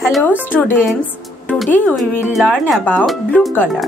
Hello students, today we will learn about blue color.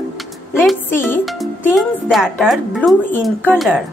Let's see things that are blue in color.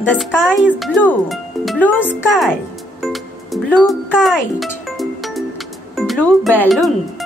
The sky is blue, blue sky, blue kite, blue balloon,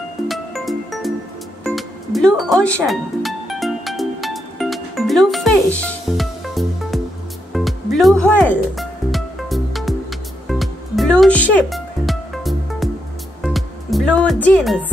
blue ocean, blue fish, blue whale, blue ship, blue jeans,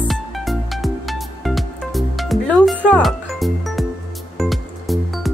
blue frock,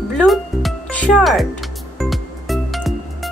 blue shirt,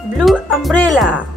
blue umbrella,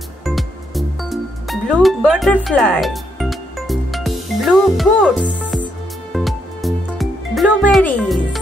blue butterfly, blue boots, blueberries,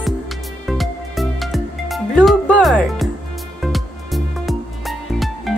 blue bird,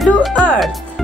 blue earth,